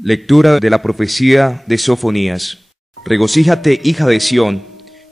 Lectura de la profecía de Sofonías. Regocíjate, hija de Sión,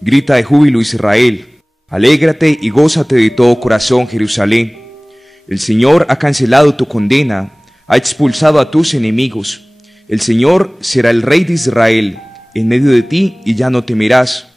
grita de júbilo Israel, alégrate y gózate de todo corazón, Jerusalén. El Señor ha cancelado tu condena, ha expulsado a tus enemigos. El Señor será el Rey de Israel en medio de ti y ya no temerás.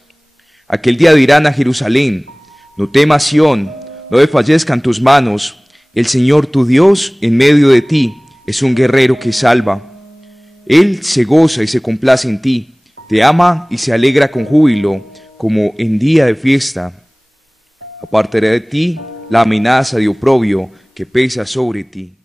Aquel día dirán a Jerusalén, no temas Sión, no desfallezcan tus manos, el Señor tu Dios en medio de ti es un guerrero que salva. Él se goza y se complace en ti, te ama y se alegra con júbilo, como en día de fiesta. Apartaré de ti la amenaza de oprobio que pesa sobre ti.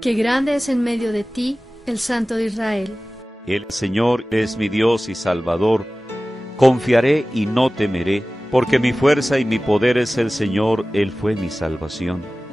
Qué grande es en medio de ti el Santo de Israel. El Señor es mi Dios y Salvador. Confiaré y no temeré, porque mi fuerza y mi poder es el Señor, Él fue mi salvación.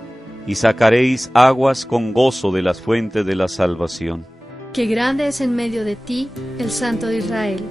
Y sacaréis aguas con gozo de las fuentes de la salvación. Qué grande es en medio de ti el Santo de Israel.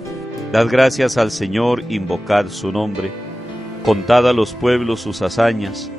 Dad gracias al Señor, invocad su nombre, contad a los pueblos sus hazañas,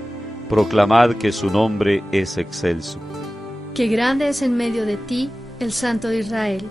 proclamad que su nombre es excelso. Qué grande es en medio de ti el Santo de Israel.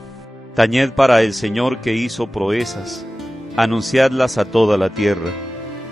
Tañed para el Señor que hizo proezas, anunciadlas a toda la tierra.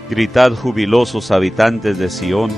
Gritad jubilosos habitantes de Sión,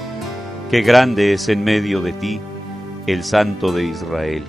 qué grande es en medio de ti el Santo de Israel.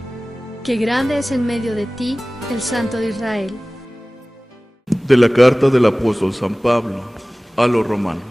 Qué grande es en medio de ti el Santo de Israel. De la carta del apóstol San Pablo a los romanos.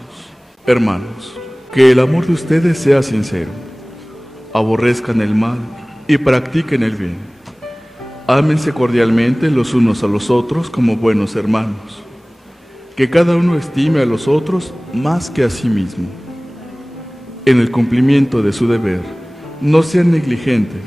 Hermanos, que el amor de ustedes sea sincero. Aborrezcan el mal y practiquen el bien. Ámense cordialmente los unos a los otros como buenos hermanos. Que cada uno estime a los otros más que a sí mismo. En el cumplimiento de su deber, no sean negligentes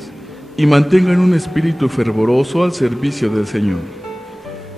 y mantengan un espíritu fervoroso al servicio del Señor.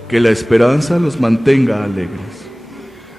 Que la esperanza los mantenga alegres.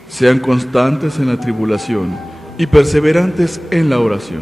Sean constantes en la tribulación y perseverantes en la oración.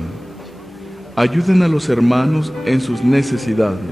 Ayuden a los hermanos en sus necesidades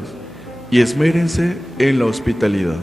y esmérense en la hospitalidad.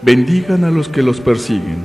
Bendigan a los que los persiguen,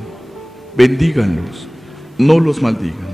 bendíganlos, no los maldigan.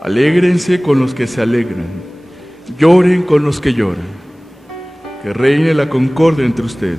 Alégrense con los que se alegran, lloren con los que lloran. Que reine la concordia entre ustedes.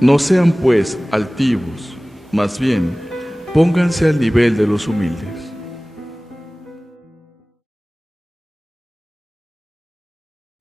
No sean pues altivos, más bien pónganse al nivel de los humildes.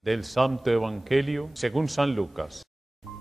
Del Santo Evangelio según San Lucas.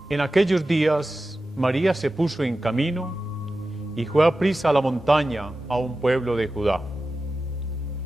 En aquellos días María se puso en camino y fue a prisa a la montaña a un pueblo de Judá.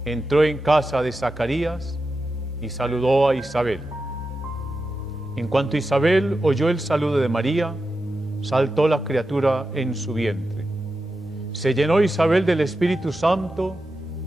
Entró en casa de Zacarías y saludó a Isabel. En cuanto Isabel oyó el saludo de María, saltó la criatura en su vientre. Se llenó Isabel del Espíritu Santo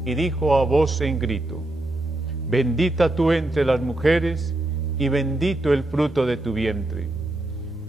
y dijo a voz en grito, Bendita tú entre las mujeres y bendito el fruto de tu vientre.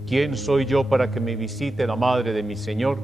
¿Quién soy yo para que me visite la madre de mi Señor?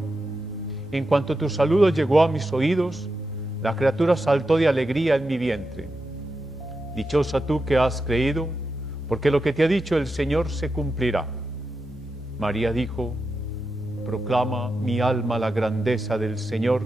En cuanto tu saludo llegó a mis oídos, la criatura saltó de alegría en mi vientre. Dichosa tú que has creído, porque lo que te ha dicho el Señor se cumplirá. María dijo, proclama mi alma la grandeza del Señor,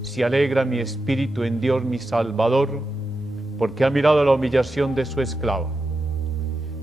se alegra mi espíritu en Dios mi Salvador, porque ha mirado la humillación de su esclava.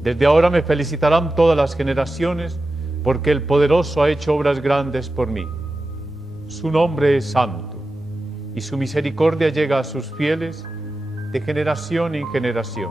Desde ahora me felicitarán todas las generaciones, porque el poderoso ha hecho obras grandes por mí. Su nombre es santo, y su misericordia llega a sus fieles de generación en generación.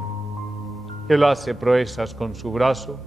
Él hace proezas con su brazo,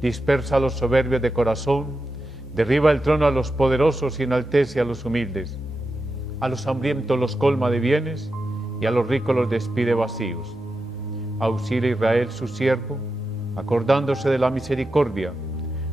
dispersa a los soberbios de corazón, derriba el trono a los poderosos y enaltece a los humildes. A los hambrientos los colma de bienes y a los ricos los despide vacíos. Auxilia Israel su siervo, acordándose de la misericordia,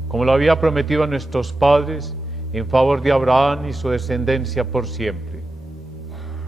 como lo había prometido a nuestros padres, en favor de Abraham y su descendencia por siempre.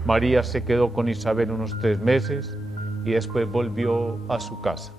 María se quedó con Isabel unos tres meses y después volvió a su casa.